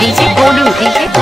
Đi giết.